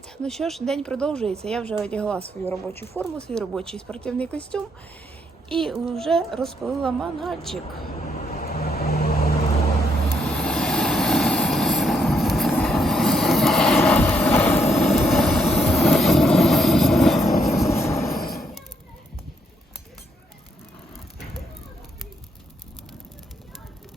Привіт! Ну що ж, день продовжується. Я вже одягла свою робочу форму, свій робочий спортивний костюм і вже розпалила мангальчик.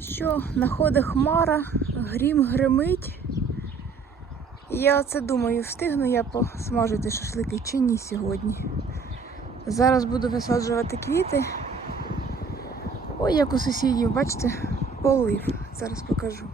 Що, находить хмара, грім гримить. Я оце думаю, встигну я посмажити шашлики чи ні сьогодні. Зараз буду висаджувати квіти. Ой, як у сусідів, бачите, полив. Зараз покажу.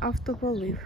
Автополив.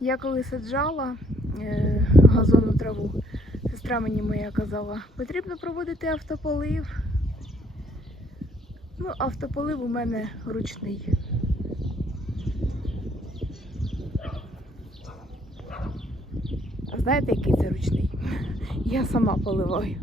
Я коли саджала е, газонну траву, Сестра мені моя казала, потрібно проводити автополив. Ну, автополив у мене ручний. А знаєте, який це ручний? Я сама поливаю.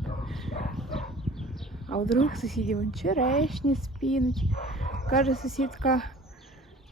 А у других сусідів черешні спінуть. Каже сусідка,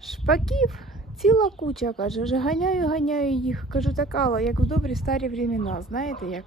шпаків ціла куча, каже, вже ганяю, ганяю їх. Кажу, так, Алла, як в добрі старі времена, знаєте як?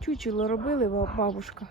Чучело робили ба- бабушка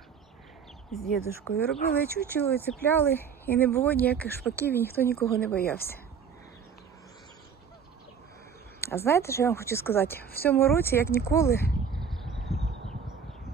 з дідушкою. Робили чучело і цепляли, і не було ніяких шпаків, і ніхто нікого не боявся. А знаєте, що я вам хочу сказати? В цьому році, як ніколи,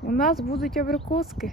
у нас будуть абрикоски.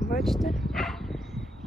Бачите?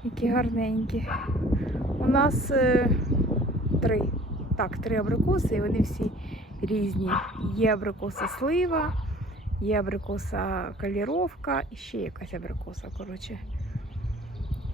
Які гарненькі. У нас е, три. Так, три абрикоси, і вони всі різні. Є абрикоса слива, є абрикоса каліровка і ще якась абрикоса, коротше.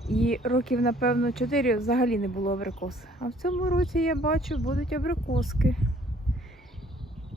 І років, напевно, 4 взагалі не було абрикос. А в цьому році я бачу, будуть абрикоски.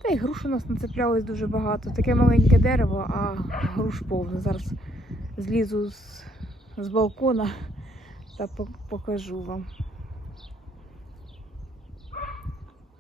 Та й груш у нас нацеплялось дуже багато. Таке маленьке дерево, а груш повно. Зараз злізу з, з балкона та покажу вам.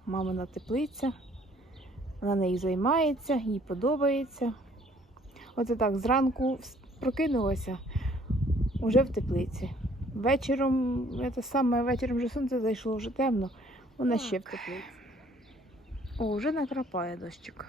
Мамина теплиця. Вона нею займається, їй подобається. Оце так, зранку прокинулася уже в теплиці. Вечором, це саме вечором вже сонце зайшло, вже темно. Вона ще в теплиці. О, вже накрапає дощик.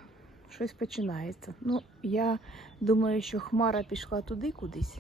Щось починається. Ну, я думаю, що хмара пішла туди кудись,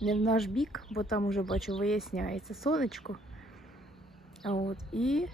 не в наш бік, бо там уже бачу, виясняється сонечко. От, і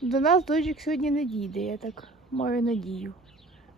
до нас дощик сьогодні не дійде, я так маю надію.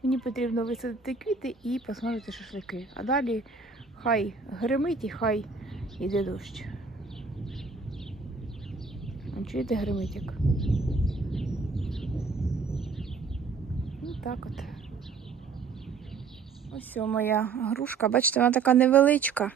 Мені потрібно висадити квіти і посмажити шашлики. А далі хай гримить і хай іде дощ. Чуєте гримить як? Ну так от. Ось моя грушка. Бачите, вона така невеличка.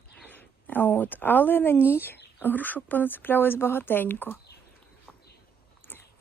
От, але на ній грушок понацеплялось багатенько.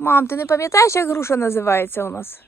Мам, ти не пам'ятаєш, як груша називається у нас?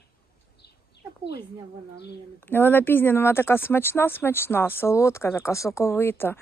Та позня вона, ну я не Ну, пам'ятаю. Вона пізня, але вона така смачна, смачна, солодка, така соковита.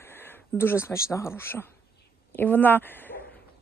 Дуже смачна груша. І вона.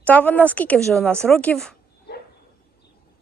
Та вона скільки вже у нас? Років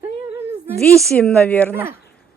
Та я вже не знаю. вісім, навірно.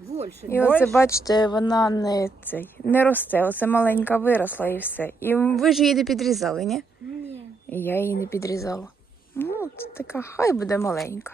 Більше. І оце, бачите, вона не цей не росте. Оце маленька виросла і все. І ви ж її не підрізали, ні? Ні, І я її не підрізала. Ну, це така, хай буде маленька.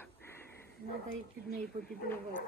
Треба їх під неї попідливати.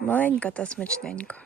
Маленька та смачненька.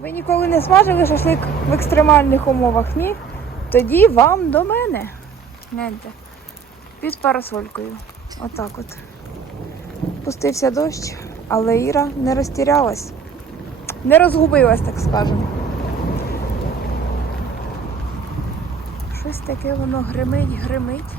Ви ніколи не смажили шашлик в екстремальних умовах, ні? Тоді вам до мене. Гляньте. Під парасолькою. Отак от. Пустився дощ, але Іра не розтірялась. Не розгубилась, так скажемо. Щось таке воно гримить, гримить.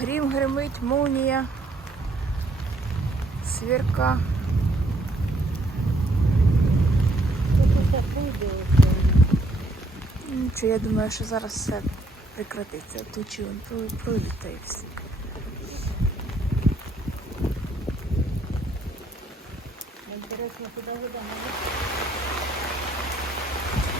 Грім гримить, молнія. Свірка. Тут. Нічого, я думаю, що зараз все прекратиться. Тучі він про- пролітає всі. Інтересно, куди вода?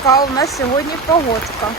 така у нас сьогодні погодка.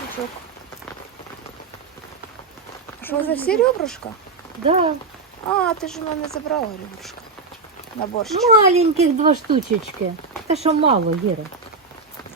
Крючок. Що за всі ребрышка? Да. А, ти ж у мене забрала ребрышка. На борщ. Маленьких два штучечки. Та що мало, Іра.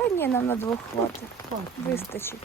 Та ні, нам на двох хватить. Вистачить.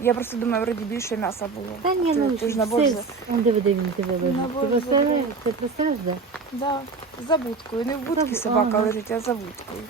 Я просто думаю, вроді більше м'яса було. Та ні, Ти- ну ти ж на борщ Он диви, де він тебе лежить. Ти борщ представляєш, ти представляєш, да? Да, за будкою. Не в будці собака ага. лежить, а за будкою.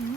М.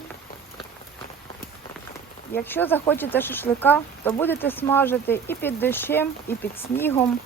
Якщо захочете шашлика, то будете смажити і під дощем, і під снігом,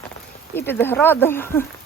і під градом.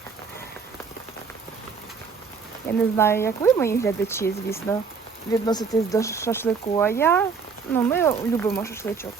Не знаю, як ви, мої глядачі, звісно, відноситесь до шашлику, а я, ну, ми любимо шашличок.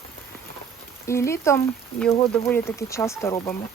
І літом його доволі таки часто робимо.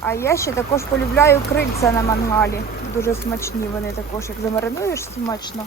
А я ще також полюбляю крильця на мангалі. Дуже смачні вони також, як замаринуєш смачно.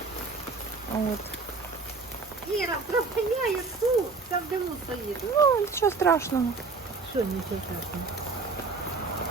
От. Іра, проганяє суп, там диму стоїть. Ну, нічого страшного. Що нічого страшного?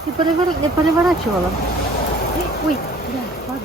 Ти перевер... не переворачувала? Ой,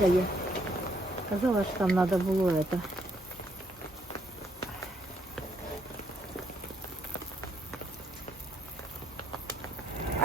падає. Казала, що там треба було это.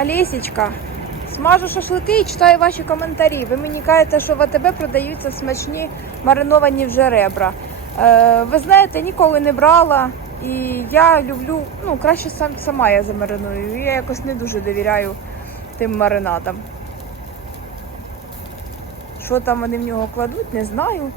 Олесічка, смажу шашлики і читаю ваші коментарі. Ви мені кажете, що в АТБ продаються смачні мариновані вже ребра. Е, ви знаєте, ніколи не брала. І я люблю, ну, краще сам, сама я замариную. Я якось не дуже довіряю тим маринадам. Що там вони в нього кладуть, не знаю.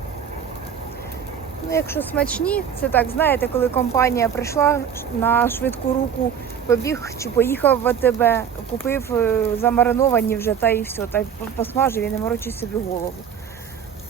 Ну, якщо смачні, це так, знаєте, коли компанія прийшла на швидку руку, побіг чи поїхав в АТБ, купив е, замариновані вже та і все, та й посмажив і не морочи собі голову.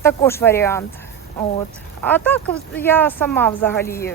Також варіант. От. А так я сама взагалі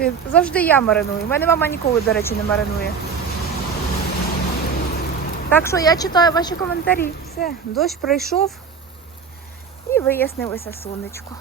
е, завжди я мариную. У мене мама ніколи, до речі, не маринує. Так що я читаю ваші коментарі. Все, дощ пройшов і вияснилося сонечко.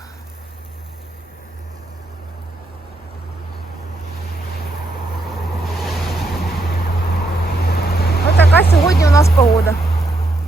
Отака сьогодні у нас погода.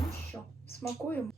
Ну що, смакуємо?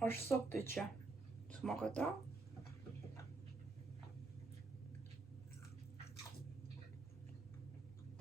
Аж сок тече. Смакота.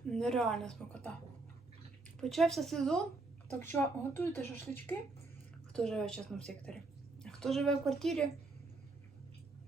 Нереальна смакота. Почався сезон, так що готуйте шашлички, хто живе в частному секторі. А Хто живе в квартирі,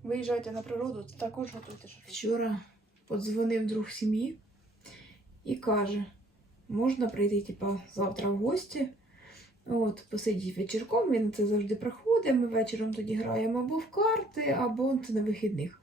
виїжджайте на природу, також готуйте шашлички. Вчора подзвонив друг сім'ї і каже, можна прийти типа, завтра в гості. От, посидіть вечірком, він це завжди приходить. Ми вечором тоді граємо або в карти, або це на вихідних.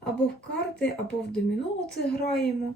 Або в карти, або в доміно це граємо.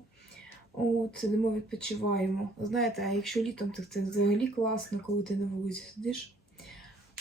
От, сидимо, відпочиваємо. Знаєте, а якщо літом, то це взагалі класно, коли ти на вулиці сидиш.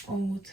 От.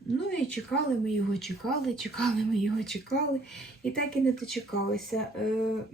Ну і чекали ми його, чекали, чекали ми його, чекали. І так і не дочекалися. Е,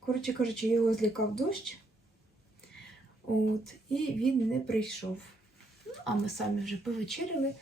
Коротше кажучи, його злякав дощ. От, і він не прийшов. Ну, а ми самі вже повечеряли.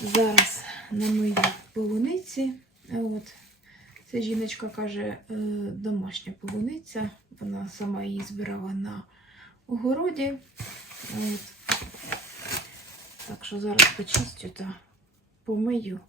Зараз намию полуниці. От. Ця жіночка каже, е, домашня полуниця. Вона сама її збирала на огороді. От. Так що зараз почистю та помию.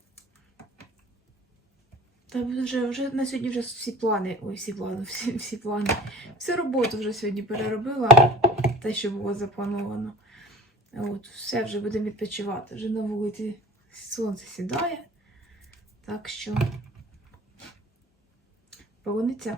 Та вже, вже на сьогодні вже всі плани, ой, всі плани, всі, всі плани. Всю роботу вже сьогодні переробила, те, що було заплановано. От, все, вже будемо відпочивати. Вже на вулиці сонце сідає. Так що полуниця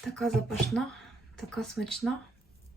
така запашна, така смачна.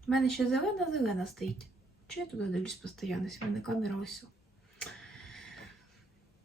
У мене ще зелена-зелена стоїть. Чи я туди дивлюсь постійно? У мене камера ось.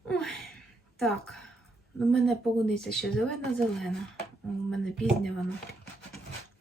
Ой, так. У мене полуниця ще зелена-зелена. У мене пізня вона.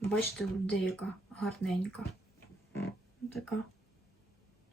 Бачите, деяка гарненька. Така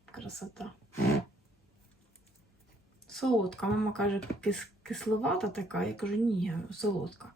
красота. Солодка. Мама каже, кис- кисловата така. Я кажу, ні, солодка.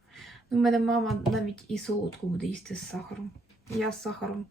У мене мама навіть і солодку буде їсти з сахаром. Я з сахаром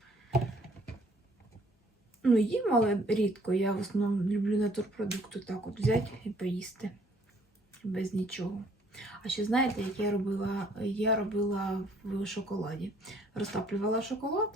Ну, їм, але рідко. Я в основному люблю натурпродукти так от взяти і поїсти. Без нічого. А ще знаєте, як я робила? Я робила в шоколаді. Розтаплювала шоколад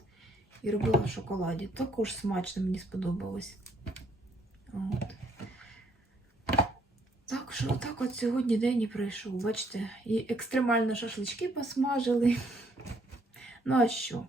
і робила в шоколаді. Також смачно мені сподобалось. От. Так що так от сьогодні день і пройшов. Бачите, і екстремально шашлички посмажили. Ну а що?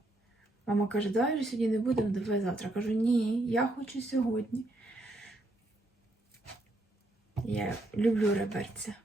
Мама каже, давай вже сьогодні не будемо, давай завтра. Кажу, ні, я хочу сьогодні. Я люблю реберця.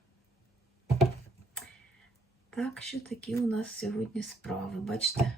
Так що такі у нас сьогодні справи, бачите?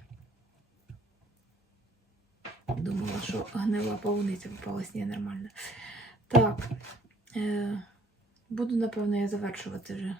Думала, що гнила полуниця попалась, ні, нормально. Так, е, буду, напевно, я завершувати вже.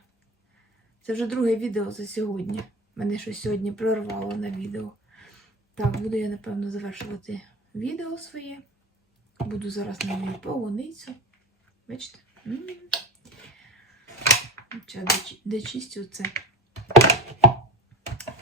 Це вже друге відео за сьогодні. Мене щось сьогодні прорвало на відео. Так, буду я, напевно, завершувати відео своє. Буду зараз на мою полуницю. Бачите? М. Дочи- дочистю це.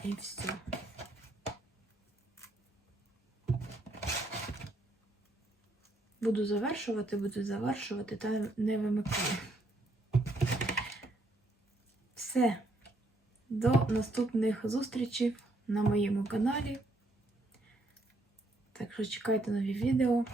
І все. Буду завершувати, буду завершувати та не вимикаю. Все. До наступних зустрічей на моєму каналі. Так що чекайте нові відео.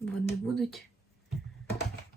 Вони будуть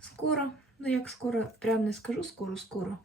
скоро. Ну, як скоро, прям не скажу скоро-скоро.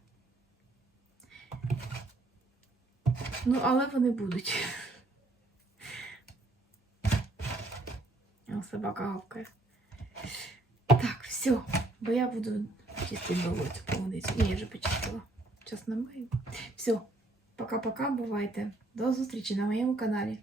Ну, але вони будуть. Собака гавкає. Так, все. Бо я буду чистити болоть полуницю. Ні, я вже почистила. Час намию. Все. Пока-пока, бувайте. До зустрічі на моєму каналі.